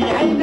Hey.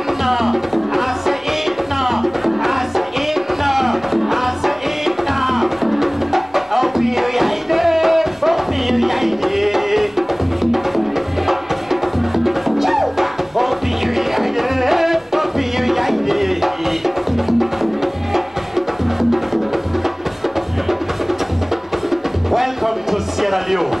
Welcome to Sierra Leone.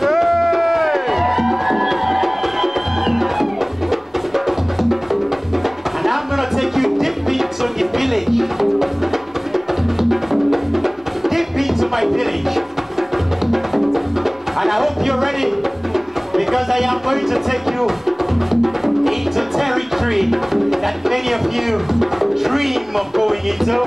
Hey! And I'm gonna take you deep into the village. Deep into my village. And I hope you're ready because I am going to take you into territory that many of you dream of going into.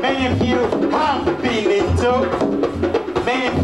Many of you have been into.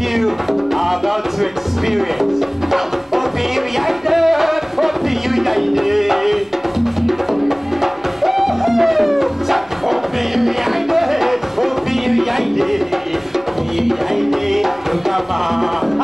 You are about to experience. Oh. Oh. Oh. Oh. Oh, oh. Oh. Oh.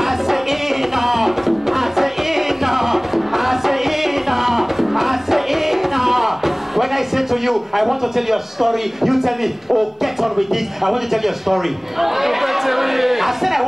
Oh. When I say to you, I want to tell you a story, you tell me, oh, get on with this. I want to tell you a story. Oh,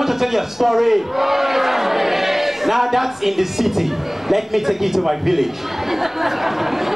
Want to tell you a story. Now that's in the city. Let me take you to my village.